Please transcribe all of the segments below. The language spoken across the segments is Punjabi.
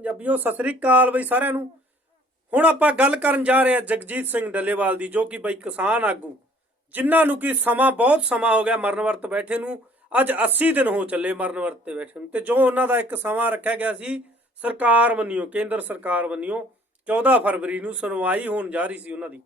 ਪੰਜਾਬੀਓ, ਸਤਿ ਸ੍ਰੀ ਅਕਾਲ ਬਈ ਸਾਰਿਆਂ ਨੂੰ। ਹੁਣ ਆਪਾਂ ਗੱਲ ਕਰਨ ਜਾ ਰਹੇ ਹਾਂ ਜਗਜੀਤ ਸਿੰਘ ਡੱਲੇਵਾਲ ਦੀ, ਜੋ ਕਿ ਬਈ ਕਿਸਾਨ ਆਗੂ। ਜਿਨ੍ਹਾਂ ਨੂੰ ਕਿ ਸਮਾਂ ਬਹੁਤ ਸਮਾਂ ਹੋ ਗਿਆ ਮਰਨ ਵਰਤ ਬੈਠੇ ਨੂੰ, ਅੱਜ 80 ਦਿਨ ਹੋ ਚੱਲੇ ਮਰਨ ਵਰਤ ਤੇ ਬੈਠੇ ਨੂੰ। ਤੇ ਜੋ ਉਹਨਾਂ ਦਾ ਇੱਕ ਸਮਾਂ ਰੱਖਿਆ ਗਿਆ ਸੀ, ਸਰਕਾਰ ਵੱਲੋਂ, ਕੇਂਦਰ ਸਰਕਾਰ ਵੱਲੋਂ 14 ਫਰਵਰੀ ਨੂੰ ਸੁਣਵਾਈ ਹੋਣ ਜਾ ਰਹੀ ਸੀ ਉਹਨਾਂ ਦੀ।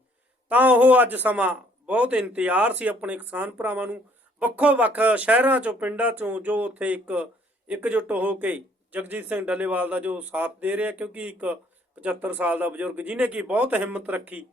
ਤਾਂ ਉਹ ਅੱਜ ਸਮਾਂ ਬਹੁਤ ਇੰਤਜ਼ਾਰ ਸੀ ਆਪਣੇ ਕਿਸਾਨ ਭਰਾਵਾਂ ਨੂੰ। ਵੱਖੋ ਵੱਖ ਸ਼ਹਿਰਾਂ ਚੋਂ, ਪਿੰਡਾਂ ਚੋਂ ਜੋ ਉੱਥੇ ਇੱਕ ਇਕਜੁੱਟ ਹੋ ਕੇ ਜਗਜੀਤ ਸਿੰਘ ਡੱਲੇਵਾਲ ਦਾ ਜੋ ਸਾਥ ਦੇ ਰਿਹਾ ਕਿਉਂਕਿ ਇੱਕ 75 ਸਾਲ ਦਾ ਬਜ਼ੁਰਗ ਜਿਨੇ ਕੀ ਬਹੁਤ ਹਿੰਮਤ ਰੱਖੀ।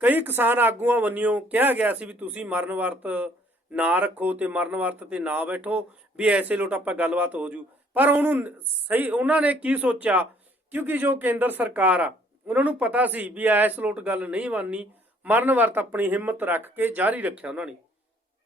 ਕਈ ਕਿਸਾਨ ਆਗੂਆਂ ਵੱਲੋਂ ਕਿਹਾ ਗਿਆ ਸੀ ਵੀ ਤੁਸੀਂ ਮਰਨ ਵਰਤ ਨਾ ਰੱਖੋ ਤੇ ਮਰਨ ਵਰਤ ਤੇ ਨਾ ਬੈਠੋ, ਵੀ ਐਸੇ ਲੋਟ ਆਪਾਂ ਗੱਲਬਾਤ ਹੋ ਜੂ। ਪਰ ਉਹਨੂੰ ਸਹੀ ਉਹਨਾਂ ਨੇ ਕੀ ਸੋਚਿਆ? ਕਿਉਂਕਿ ਜੋ ਕੇਂਦਰ ਸਰਕਾਰ ਆ, ਉਹਨਾਂ ਨੂੰ ਪਤਾ ਸੀ ਵੀ ਐਸ ਲੋਟ ਗੱਲ ਨਹੀਂ ਬਣਨੀ, ਮਰਨ ਵਰਤ ਆਪਣੀ ਹਿੰਮਤ ਰੱਖ ਕੇ ਜਾਰੀ ਰੱਖਿਆ ਉਹਨਾਂ ਨੇ।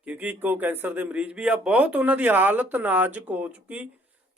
ਕਿਉਂਕਿ ਇੱਕੋ ਕੈਂਸਰ ਦੇ ਮਰੀਜ਼ ਵੀ ਆ, ਬਹੁਤ ਉਹਨਾਂ ਦੀ ਹਾਲਤ ਨਾਜ਼ੁਕ ਹੋ ਚੁੱਕੀ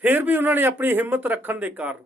ਫਿਰ ਵੀ ਉਹਨਾਂ ਨੇ ਆਪਣੀ ਹਿੰਮਤ ਰੱਖਣ ਦੇ ਕਾਰਨ,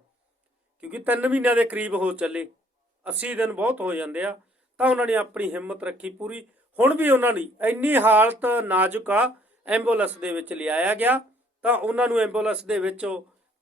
ਕਿਉਂਕਿ 3 ਮਹੀਨਿਆਂ ਦੇ ਕਰੀਬ ਹੋ ਚੱਲੇ 80 ਦਿਨ ਬਹੁਤ ਹੋ ਜਾਂਦੇ ਆ, ਤਾਂ ਉਹਨਾਂ ਨੇ ਆਪਣੀ ਹਿੰਮਤ ਰੱਖੀ ਪੂਰੀ। ਹੁਣ ਵੀ ਉਹਨਾਂ ਦੀ ਇੰਨੀ ਹਾਲਤ ਨਾਜ਼ੁਕ ਆ, ਐਂਬੂਲੈਂਸ ਦੇ ਵਿੱਚ ਲਿਆਇਆ ਗਿਆ, ਤਾਂ ਉਹਨਾਂ ਨੂੰ ਐਂਬੂਲੈਂਸ ਦੇ ਵਿੱਚ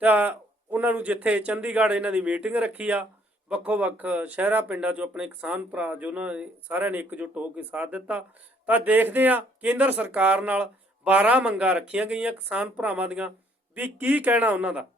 ਤਾਂ ਉਹਨਾਂ ਨੂੰ ਜਿੱਥੇ ਚੰਡੀਗੜ੍ਹ ਇਹਨਾਂ ਦੀ ਮੀਟਿੰਗ ਰੱਖੀ ਆ ਵੱਖੋ ਵੱਖ ਸ਼ਹਿਰਾਂ, ਪਿੰਡਾਂ 'ਚੋਂ ਆਪਣੇ ਕਿਸਾਨ ਭਰਾ ਜੋ ਉਹਨਾਂ ਨੇ ਸਾਰਿਆਂ ਨੇ ਇਕਜੁੱਟ ਹੋ ਕੇ ਸਾਥ ਦਿੱਤਾ। ਤਾਂ ਦੇਖਦੇ ਆ, ਕੇਂਦਰ ਸਰਕਾਰ ਨਾਲ 12 ਮੰਗਾਂ ਰੱਖੀਆਂ ਗਈਆਂ ਕਿਸਾਨ ਭਰਾਵਾਂ ਦੀਆਂ ਵੀ ਕੀ ਕਹਿਣਾ ਉਹਨਾਂ ਦਾ?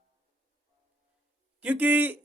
ਕਿਉਂਕਿ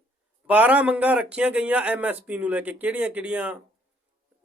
12 ਮੰਗਾਂ ਰੱਖੀਆਂ ਗਈਆਂ ਐਮਐਸਪੀ ਨੂੰ ਲੈ ਕੇ ਕਿਹੜੀਆਂ-ਕਿਹੜੀਆਂ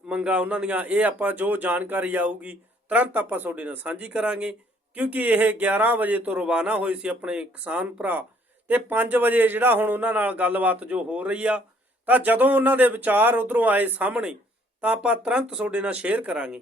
ਮੰਗਾਂ ਉਹਨਾਂ ਦੀਆਂ, ਇਹ ਆਪਾਂ ਜੋ ਜਾਣਕਾਰੀ ਆਊਗੀ, ਤੁਰੰਤ ਆਪਾਂ ਤੁਹਾਡੇ ਨਾਲ ਸਾਂਝੀ ਕਰਾਂਗੇ। ਕਿਉਂਕਿ ਇਹ 11 ਵਜੇ ਤੋਂ ਰਵਾਨਾ ਹੋਏ ਸੀ ਆਪਣੇ ਕਿਸਾਨ ਭਰਾ ਤੇ 5 ਵਜੇ ਜਿਹੜਾ ਹੁਣ ਉਹਨਾਂ ਨਾਲ ਗੱਲਬਾਤ ਜੋ ਹੋ ਰਹੀ ਆ, ਤਾਂ ਜਦੋਂ ਉਹਨਾਂ ਦੇ ਵਿਚਾਰ ਉਧਰੋਂ ਆਏ ਸਾਹਮਣੇ, ਤਾਂ ਆਪਾਂ ਤੁਰੰਤ ਤੁਹਾਡੇ ਨਾਲ ਸ਼ੇਅਰ ਕਰਾਂਗੇ।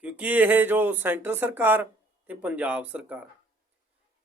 ਕਿਉਂਕਿ ਇਹ ਜੋ ਸੈਂਟਰ ਸਰਕਾਰ ਤੇ ਪੰਜਾਬ ਸਰਕਾਰ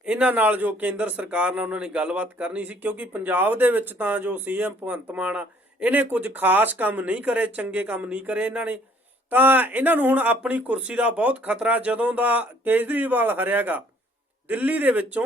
ਇਹਨਾਂ ਨਾਲ ਜੋ ਕੇਂਦਰ ਸਰਕਾਰ ਨਾਲ ਉਹਨਾਂ ਨੇ ਗੱਲਬਾਤ ਕਰਨੀ ਸੀ, ਕਿਉਂਕਿ ਪੰਜਾਬ ਦੇ ਵਿੱਚ ਤਾਂ ਜੋ ਸੀਐਮ ਭਗਵੰਤ ਮਾਨ ਆ, ਇਹਨੇ ਕੁਝ ਖਾਸ ਕੰਮ ਨਹੀਂ ਕਰੇ, ਚੰਗੇ ਕੰਮ ਨਹੀਂ ਕਰੇ ਇਹਨਾਂ ਨੇ। ਤਾਂ ਇਹਨਾਂ ਨੂੰ ਹੁਣ ਆਪਣੀ ਕੁਰਸੀ ਦਾ ਬਹੁਤ ਖਤਰਾ, ਜਦੋਂ ਦਾ ਕੇਜਰੀਵਾਲ ਹਰਿਆਗਾ ਦਿੱਲੀ ਦੇ ਵਿੱਚੋਂ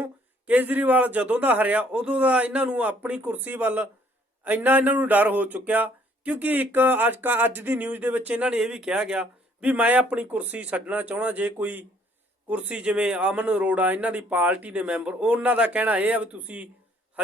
ਕੇਜਰੀਵਾਲ ਜਦੋਂ ਦਾ ਹਰਿਆ, ਉਦੋਂ ਦਾ ਇਹਨਾਂ ਨੂੰ ਆਪਣੀ ਕੁਰਸੀ ਵੱਲ ਇੰਨਾ ਇਹਨਾਂ ਨੂੰ ਡਰ ਹੋ ਚੁੱਕਿਆ, ਕਿਉਂਕਿ ਇੱਕ ਅੱਜ ਕਾ, ਅੱਜ ਦੀ ਨਿਊਜ਼ ਦੇ ਵਿੱਚ ਇਹਨਾਂ ਨੇ ਇਹ ਵੀ ਕਿਹਾ ਗਿਆ ਵੀ ਮੈਂ ਆਪਣੀ ਕੁਰਸੀ ਛੱਡਣਾ ਚਾਹਣਾ ਜੇ ਕੋਈ ਕੁਰਸੀ ਜਿਵੇਂ ਅਮਨ ਅਰੋੜਾ, ਇਹਨਾਂ ਦੀ ਪਾਰਟੀ ਦੇ ਮੈਂਬਰ, ਉਹਨਾਂ ਦਾ ਕਹਿਣਾ ਇਹ ਆ ਵੀ ਤੁਸੀਂ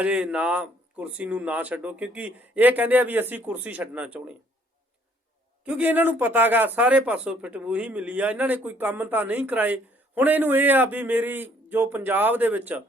ਹਜੇ ਨਾ ਕੁਰਸੀ ਨੂੰ ਨਾ ਛੱਡੋ, ਕਿਉਂਕਿ ਇਹ ਕਹਿੰਦੇ ਆ ਵੀ ਅਸੀਂ ਕੁਰਸੀ ਛੱਡਣਾ ਚਾਹੁੰਦੇ ਹਾਂ। ਕਿਉਂਕਿ ਇਹਨਾਂ ਨੂੰ ਪਤਾਗਾ ਸਾਰੇ ਪਾਸੋਂ ਫਿਟਵੂ ਹੀ ਮਿਲੀ ਆ, ਇਹਨਾਂ ਨੇ ਕੋਈ ਕੰਮ ਤਾਂ ਨਹੀਂ ਕਰਾਏ। ਹੁਣ ਇਹਨੂੰ ਇਹ ਆ ਵੀ ਮੇਰੀ ਜੋ ਪੰਜਾਬ ਦੇ ਵਿੱਚ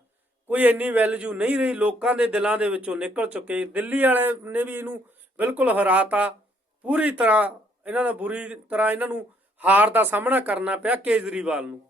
ਕੋਈ ਇੰਨੀ ਵੈਲਿਊ ਨਹੀਂ ਰਹੀ, ਲੋਕਾਂ ਦੇ ਦਿਲਾਂ ਦੇ ਵਿੱਚੋਂ ਨਿਕਲ ਚੁੱਕੇ। ਦਿੱਲੀ ਵਾਲੇ ਨੇ ਵੀ ਇਹਨੂੰ ਬਿਲਕੁਲ ਹਰਾਤਾ। ਪੂਰੀ ਤਰ੍ਹਾਂ ਇਹਨਾਂ ਦਾ ਬੁਰੀ ਤਰ੍ਹਾਂ ਇਹਨਾਂ ਨੂੰ ਹਾਰ ਦਾ ਸਾਹਮਣਾ ਕਰਨਾ ਪਿਆ ਕੇਜਰੀਵਾਲ ਨੂੰ।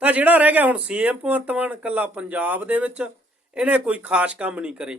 ਤਾਂ ਜਿਹੜਾ ਰਹਿ ਗਿਆ ਹੁਣ ਸੀਐਮ ਭਗਵੰਤ ਮਾਨ ਕੱਲਾ ਪੰਜਾਬ ਦੇ ਵਿੱਚ, ਇਹਨੇ ਕੋਈ ਖਾਸ ਕੰਮ ਨਹੀਂ ਕਰੇ।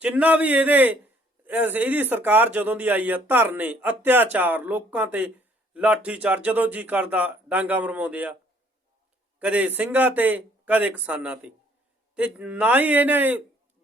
ਜਿੰਨਾ ਵੀ ਇਹਦੇ ਇਹਦੀ ਸਰਕਾਰ ਜਦੋਂ ਦੀ ਆਈ ਆ, ਧਰਨੇ, ਅਤਿਆਚਾਰ, ਲੋਕਾਂ ਤੇ ਲਾਠੀਚਾਰ, ਜਦੋਂ ਜੀ ਕਰਦਾ, ਡਾਂਗਾ ਮਰਮਾਉਂਦੇ ਆ। ਕਦੇ ਸਿੰਘਾਂ ਤੇ, ਕਦੇ ਕਿਸਾਨਾਂ ਤੇ। ਤੇ ਨਾ ਹੀ ਇਹਨੇ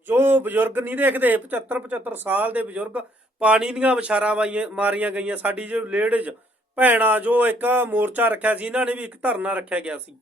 ਜੋ ਬਜ਼ੁਰਗ ਨਹੀਂ ਦੇਖਦੇ 75 75 ਸਾਲ ਦੇ ਬਜ਼ੁਰਗ ਪਾਣੀ ਦੀਆਂ ਵਿਛਾਰਾਂ ਵਾਈਆਂ, ਮਾਰੀਆਂ ਗਈਆਂ, ਸਾਡੀ ਜੋ ਲੇਡੀਜ਼, ਭੈਣਾਂ, ਜੋ ਇੱਕ ਮੋਰਚਾ ਰੱਖਿਆ ਸੀ, ਇਹਨਾਂ ਨੇ ਵੀ ਇੱਕ ਧਰਨਾ ਰੱਖਿਆ ਗਿਆ ਸੀ।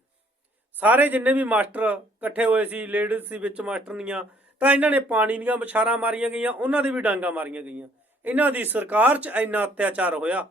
ਸਾਰੇ ਜਿੰਨੇ ਵੀ ਮਾਸਟਰ ਇਕੱਠੇ ਹੋਏ ਸੀ ਲੇਡੀਜ਼ ਸੀ ਵਿੱਚ ਮਾਸਟਰਨੀਆਂ ਤਾਂ ਇਹਨਾਂ ਨੇ ਪਾਣੀ ਦੀਆਂ ਵਿਛਾਰਾਂ ਮਾਰੀਆਂ ਗਈਆਂ, ਉਹਨਾਂ ਦੇ ਵੀ ਡਾਂਗਾ ਮਾਰੀਆਂ ਗਈਆਂ। ਇਹਨਾਂ ਦੀ ਸਰਕਾਰ 'ਚ ਇੰਨਾ ਅਤਿਆਚਾਰ ਹੋਇਆ।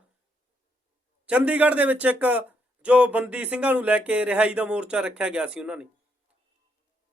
ਚੰਡੀਗੜ੍ਹ ਦੇ ਵਿੱਚ ਇੱਕ ਜੋ ਬੰਦੀ ਸਿੰਘਾਂ ਨੂੰ ਲੈ ਕੇ ਰਿਹਾਈ ਦਾ ਮੋਰਚਾ ਰੱਖਿਆ ਗਿਆ ਸੀ ਉਹਨਾਂ ਨੇ।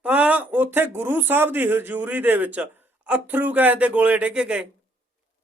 ਤਾਂ ਉੱਥੇ ਗੁਰੂ ਸਾਹਿਬ ਦੀ ਹਜ਼ੂਰੀ ਦੇ ਵਿੱਚ ਅਥਰੂ ਗੈਸ ਦੇ ਗੋਲੇ ਡੇਗੇ ਗਏ।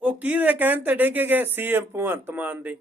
ਉਹ ਕਿਹਦੇ ਕਹਿਣ ਤੇ ਡੇਗੇ ਗਏ? ਸੀਐਮ ਭਗਵੰਤ ਮਾਨ ਦੇ।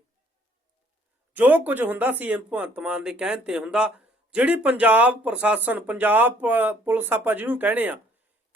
ਜੋ ਕੁਝ ਹੁੰਦਾ ਸੀਐਮ ਭਗਵੰਤ ਮਾਨ ਦੇ ਕਹਿਣ ਤੇ ਹੁੰਦਾ ਜਿਹੜੀ ਪੰਜਾਬ ਪ੍ਰਸ਼ਾਸਨ, ਪੰਜਾਬ ਪੁਲਿਸ ਆਪਾਂ ਜਿਹਨੂੰ ਕਹਿੰਦੇ ਆ,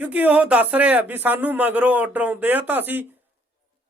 ਕਿਉਂਕਿ ਉਹ ਦੱਸ ਰਹੇ ਆ ਵੀ ਸਾਨੂੰ ਮਗਰੋਂ ਆਰਡਰ ਆਉਂਦੇ ਆ ਤਾਂ ਅਸੀਂ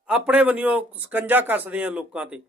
ਆਪਣੇ ਵੱਲੋਂ ਸਕੰਜਾ ਕੱਸਦੇ ਆ ਲੋਕਾਂ ਤੇ।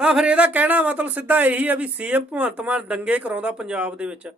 ਤਾਂ ਫਿਰ ਇਹਦਾ ਕਹਿਣਾ ਮਤਲਬ ਸਿੱਧਾ ਇਹੀ ਆ ਵੀ ਸੀਐਮ ਭਗਵੰਤ ਮਾਨ ਦੰਗੇ ਕਰਾਉਂਦਾ ਪੰਜਾਬ ਦੇ ਵਿੱਚ।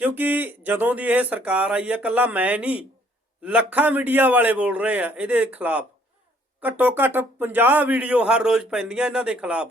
ਕਿਉਂਕਿ ਜਦੋਂ ਦੀ ਇਹ ਸਰਕਾਰ ਆਈ ਹੈ ਕੱਲਾ ਮੈਂ ਨਹੀਂ, ਲੱਖਾਂ ਮੀਡੀਆ ਵਾਲੇ ਬੋਲ ਰਹੇ ਆ ਇਹਦੇ ਖਿਲਾਫ। ਘੱਟੋ ਘੱਟ 50 ਵੀਡੀਓ ਹਰ ਰੋਜ਼ ਪੈਂਦੀਆਂ ਇਹਨਾਂ ਦੇ ਖਿਲਾਫ।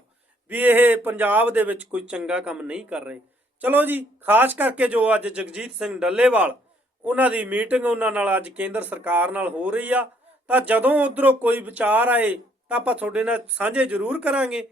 ਵੀ ਇਹ ਪੰਜਾਬ ਦੇ ਵਿੱਚ ਕੋਈ ਚੰਗਾ ਕੰਮ ਨਹੀਂ ਕਰ ਰਹੇ। ਚਲੋ ਜੀ, ਖਾਸ ਕਰਕੇ ਜੋ ਅੱਜ ਜਗਜੀਤ ਸਿੰਘ ਡੱਲੇਵਾਲ, ਉਹਨਾਂ ਦੀ ਮੀਟਿੰਗ ਉਹਨਾਂ ਨਾਲ ਅੱਜ ਕੇਂਦਰ ਸਰਕਾਰ ਨਾਲ ਹੋ ਰਹੀ ਆ, ਤਾਂ ਜਦੋਂ ਉਧਰੋਂ ਕੋਈ ਵਿਚਾਰ ਆਏ, ਤਾਂ ਆਪਾਂ ਤੁਹਾਡੇ ਨਾਲ ਸਾਂਝੇ ਜ਼ਰੂਰ ਕਰਾਂਗੇ।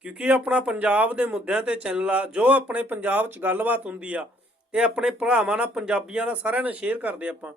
ਕਿਉਂਕਿ ਆਪਣਾ ਪੰਜਾਬ ਦੇ ਮੁੱਦਿਆਂ ਤੇ ਚੈਨਲ ਆ, ਜੋ ਆਪਣੇ ਪੰਜਾਬ 'ਚ ਗੱਲਬਾਤ ਹੁੰਦੀ ਆ ਤੇ ਆਪਣੇ ਭਰਾਵਾਂ ਨਾਲ, ਪੰਜਾਬੀਆਂ ਨਾਲ ਸਾਰਿਆਂ ਨਾਲ ਸ਼ੇਅਰ ਕਰਦੇ ਆਪਾਂ।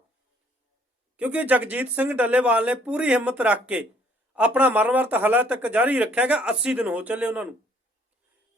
ਕਿਉਂਕਿ ਜਗਜੀਤ ਸਿੰਘ ਡੱਲੇਵਾਲ ਨੇ ਪੂਰੀ ਹਿੰਮਤ ਰੱਖ ਕੇ ਆਪਣਾ ਮਰਨ ਵਰਤ ਹਾਲੇ ਤੱਕ ਜਾਰੀ ਰੱਖਿਆਗਾ 80 ਦਿਨ ਹੋ ਚੱਲੇ ਉਹਨਾਂ ਨੂੰ।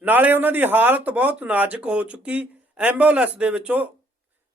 ਨਾਲੇ ਉਹਨਾਂ ਦੀ ਹਾਲਤ ਬਹੁਤ ਨਾਜ਼ੁਕ ਹੋ ਚੁੱਕੀ। ਐਂਬੂਲੈਂਸ ਦੇ ਵਿੱਚੋਂ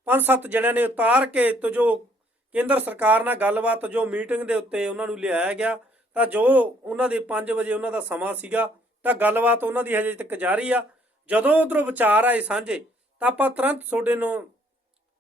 ਪੰਜ ਸੱਤ ਜਣਿਆਂ ਨੇ ਉਤਾਰ ਕੇ ਤੇ ਜੋ ਕੇਂਦਰ ਸਰਕਾਰ ਨਾਲ ਗੱਲਬਾਤ, ਜੋ ਮੀਟਿੰਗ ਦੇ ਉੱਤੇ ਉਹਨਾਂ ਨੂੰ ਲਿਆਇਆ ਗਿਆ, ਤਾਂ ਜੋ ਉਹਨਾਂ ਦੇ 5 ਵਜੇ ਉਹਨਾਂ ਦਾ ਸਮਾਂ ਸੀਗਾ, ਤਾਂ ਗੱਲਬਾਤ ਉਹਨਾਂ ਦੀ ਹਜੇ ਤੱਕ ਜਾਰੀ ਆ। ਜਦੋਂ ਉਧਰੋਂ ਵਿਚਾਰ ਆਏ ਸਾਂਝੇ, ਤਾਂ ਆਪਾਂ ਤੁਰੰਤ ਤੁਹਾਡੇ ਨੂੰ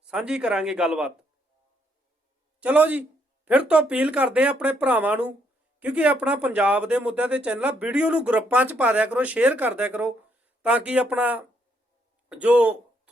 ਸਾਂਝੀ ਕਰਾਂਗੇ ਗੱਲਬਾਤ। ਚਲੋ ਜੀ, ਫਿਰ ਤੋਂ ਅਪੀਲ ਕਰਦੇ ਆ ਆਪਣੇ ਭਰਾਵਾਂ ਨੂੰ ਕਿਉਂਕਿ ਆਪਣਾ ਪੰਜਾਬ ਦੇ ਮੁੱਦਿਆਂ ਤੇ ਚੈਨਲ ਆ ਵੀਡੀਓ ਨੂੰ ਗਰੁੱਪਾਂ 'ਚ ਪਾ ਦਿਆ ਕਰੋ ਸ਼ੇਅਰ ਕਰ ਦਿਆ ਕਰੋ, ਤਾਂ ਕਿ ਆਪਣਾ ਜੋ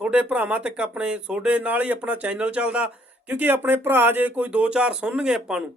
ਤੁਹਾਡੇ ਭਰਾਵਾਂ ਤੱਕ ਆਪਣੇ, ਤੁਹਾਡੇ ਨਾਲ ਹੀ ਆਪਣਾ ਚੈਨਲ ਚੱਲਦਾ, ਕਿਉਂਕਿ ਆਪਣੇ ਭਰਾ ਜੇ ਕੋਈ 2-4 ਸੁਣਨਗੇ ਆਪਾਂ ਨੂੰ,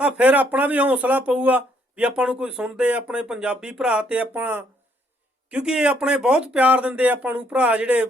ਤਾਂ ਫਿਰ ਆਪਣਾ ਵੀ ਹੌਸਲਾ ਪਊਗਾ ਵੀ ਆਪਾਂ ਨੂੰ ਕੋਈ ਸੁਣਦੇ, ਆਪਣੇ ਪੰਜਾਬੀ ਭਰਾ ਤੇ ਆਪਾਂ, ਕਿਉਂਕਿ ਇਹ ਆਪਣੇ ਬਹੁਤ ਪਿਆਰ ਦਿੰਦੇ ਆਪਾਂ ਨੂੰ, ਭਰਾ ਜਿਹੜੇ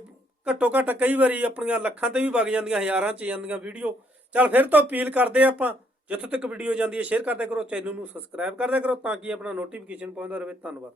ਘੱਟੋ ਘੱਟ ਕਈ ਵਾਰੀ ਆਪਣੀਆਂ ਲੱਖਾਂ ਤੇ ਵੀ ਵਗ ਜਾਂਦੀਆਂ, ਹਜ਼ਾਰਾਂ ਚ ਜਾਂਦੀਆਂ ਵੀਡੀਓ ਚੱਲ ਫਿਰ ਤੋਂ ਅਪੀਲ ਕਰਦੇ ਆਪਾਂ ਜਿੱਥੇ ਤੱਕ ਵੀਡੀਓ ਜਾਂਦੀ ਹੈ ਸ਼ੇਅਰ ਕਰਦਿਆ ਕਰੋ ਚੈਨਲ ਨੂੰ ਸਬਸਕ੍ਰਾਈਬ ਕਰਦਿਆ ਕਰੋ ਤਾਂ ਕਿ ਆਪਣਾ ਨੋਟੀਫਿਕੇਸ਼ਨ ਪਹੁੰਚਦਾ ਰਹੇ। ਧੰਨਵਾਦ।